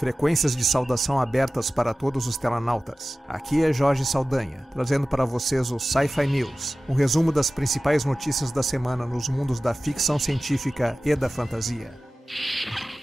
Frequências de saudação abertas para todos os telenautas. Aqui é Jorge Saldanha, trazendo para vocês o Sci-Fi News, um resumo das principais notícias da semana nos mundos da ficção científica e da fantasia.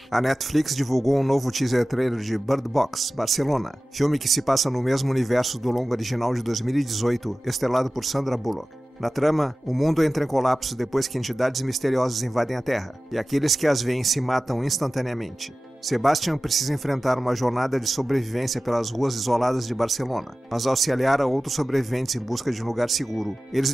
A Netflix divulgou um novo teaser trailer de Bird Box Barcelona, filme que se passa no mesmo universo do longo original de 2018, estelado por Sandra Bullock. Na trama, o mundo entra em colapso depois que entidades misteriosas invadem a Terra, e aqueles que as veem se matam instantaneamente. Sebastian precisa enfrentar uma jornada de sobrevivência pelas ruas isoladas de Barcelona, mas ao se aliar a outros sobreviventes em busca de um lugar seguro, eles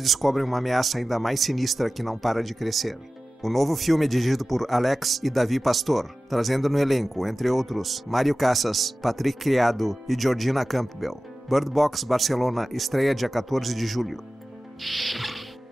descobrem uma ameaça ainda mais sinistra que não para de crescer. O novo filme é dirigido por Alex e Davi Pastor, trazendo no elenco, entre outros, Mário Casas, Patrick Criado e Georgina Campbell. Bird Box Barcelona estreia dia 14 de julho.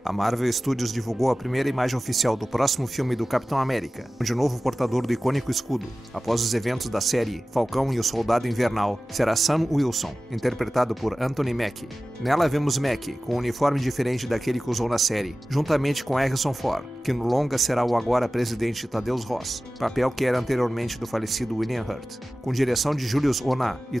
A Marvel Studios divulgou a primeira imagem oficial do próximo filme do Capitão América, onde o novo portador do icônico escudo, após os eventos da série Falcão e o Soldado Invernal, será Sam Wilson, interpretado por Anthony Mackie. Nela vemos Mackie, com um uniforme diferente daquele que usou na série, juntamente com Harrison Ford, que no longa será o agora presidente Tadeusz Ross, papel que era anteriormente do falecido William Hurt. Com direção de Julius Ona e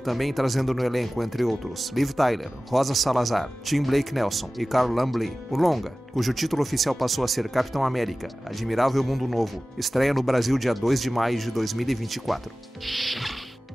também trazendo no elenco, entre outros, Liv Tyler, Rosa Salazar, Tim Blake Nelson e Carl Lumbly, o longa, cujo título oficial passou a ser Capitão América, Admirável Mundo Novo, estreia no Brasil dia 2 de maio de 2024.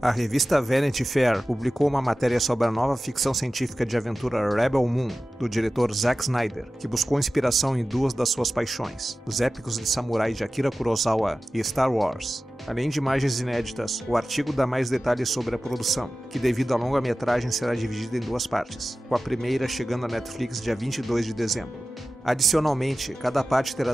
A revista Vanity Fair publicou uma matéria sobre a nova ficção científica de aventura Rebel Moon, do diretor Zack Snyder, que buscou inspiração em duas das suas paixões, os épicos de samurai de Akira Kurosawa e Star Wars. Além de imagens inéditas, o artigo dá mais detalhes sobre a produção, que devido à longa-metragem será dividida em duas partes, com a primeira chegando à Netflix dia 22 de dezembro. Adicionalmente, cada parte terá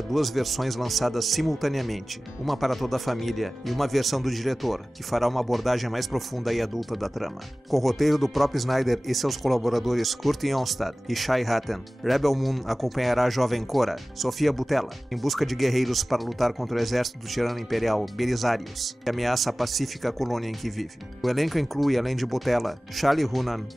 duas versões lançadas simultaneamente, uma para toda a família e uma versão do diretor, que fará uma abordagem mais profunda e adulta da trama. Com o roteiro do próprio Snyder e seus colaboradores Kurt Onstad e Shai Hatton, Rebel Moon acompanhará a jovem Cora, Sofia Butella, em busca de guerreiros para lutar contra o exército do tirano imperial Belisarius, que ameaça a pacífica colônia em que vive. O elenco inclui, além de Butella, Charlie Hunnam,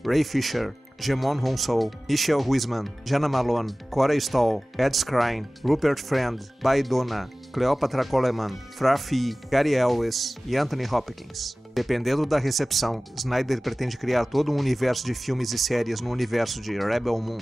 Ray Fisher, Jemon Honsou, Michelle Huisman, Jana Malone, Cora Stoll, Ed Skrein, Rupert Friend, Bai Dona, Cleopatra Coleman, Frafi, Gary Elwes e Anthony Hopkins. Dependendo da recepção, Snyder pretende criar todo um universo de filmes e séries no universo de Rebel Moon.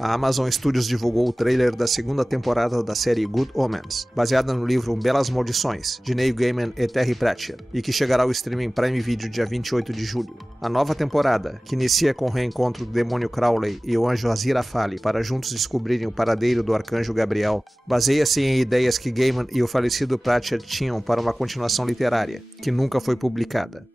A Amazon Studios divulgou o trailer da segunda temporada da série Good Omens, baseada no livro Belas Maldições, de Neil Gaiman e Terry Pratchett, e que chegará ao streaming Prime Video dia 28 de julho. A nova temporada, que inicia com o reencontro do demônio Crowley e o anjo Aziraphale para juntos descobrirem o paradeiro do arcanjo Gabriel, baseia-se em ideias que Gaiman e o falecido Pratchett tinham para uma continuação literária, que nunca foi publicada.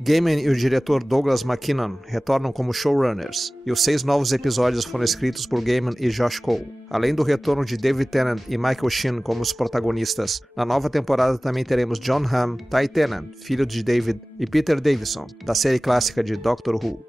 Gaiman e o diretor Douglas McKinnon retornam como showrunners, e os seis novos episódios foram escritos por Gaiman e Josh Cole. Além do retorno de David Tennant e Michael Sheen como os protagonistas, na nova temporada também teremos John Hamm, Ty Tennant, filho de David, e Peter Davison, da série clássica de Doctor Who.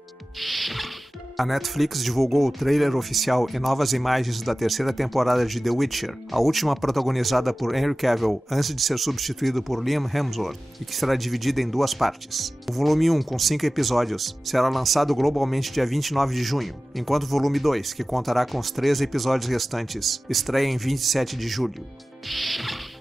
A Netflix divulgou o trailer oficial e novas imagens da terceira temporada de The Witcher, a última protagonizada por Henry Cavill antes de ser substituído por Liam Hemsworth, e que será dividida em duas partes. O volume 1, com 5 episódios, será lançado globalmente dia 29 de junho, enquanto o volume 2, que contará com os três episódios restantes, estreia em 27 de julho.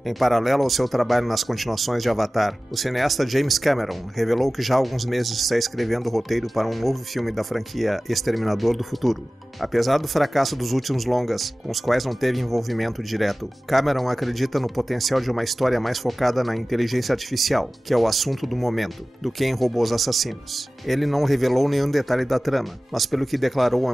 Em paralelo ao seu trabalho nas continuações de Avatar, o cineasta James Cameron revelou que já há alguns meses está escrevendo o roteiro para um novo filme da franquia Exterminador do Futuro. Apesar do fracasso dos últimos longas, com os quais não teve envolvimento direto, Cameron acredita no potencial de uma história mais focada na inteligência artificial, que é o assunto do momento, do que em robôs assassinos. Ele não revelou nenhum detalhe da trama, mas pelo que declarou é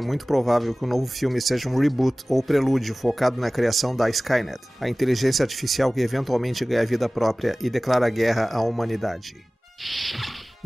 muito provável que o novo filme seja um reboot ou prelúdio focado na criação da Skynet, a inteligência artificial que eventualmente ganha vida própria e declara guerra à humanidade.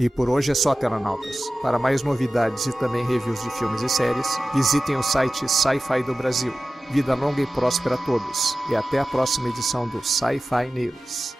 E por hoje é só, Telenautas. Para mais novidades e também reviews de filmes e séries, visitem o site Sci-Fi do Brasil. Vida longa e próspera a todos. E até a próxima edição do Sci-Fi News.